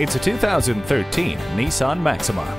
It's a 2013 Nissan Maxima.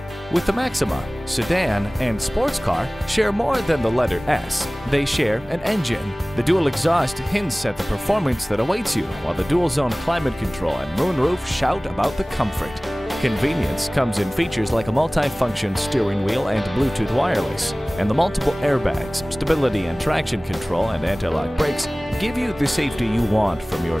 With the Maxima, sedan and sports car share more than the letter S. They share an engine. The dual exhaust hints at the performance that awaits you, while the dual zone climate control and moonroof shout about the comfort. Convenience comes in features like a multi-function steering wheel and Bluetooth wireless, and the multiple airbags, stability and traction control, and anti-lock brakes give you the safety you want from your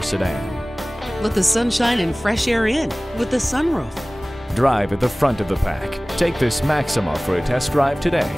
sedan. Let the sunshine and fresh air in with the sunroof. Drive at the front of the pack. Take this Maxima for a test drive today.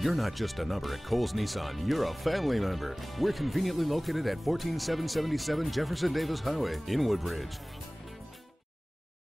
You're not just a number at Cowles Nissan, you're a family member. We're conveniently located at 14777 Jefferson Davis Highway in Woodbridge.